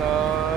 uh,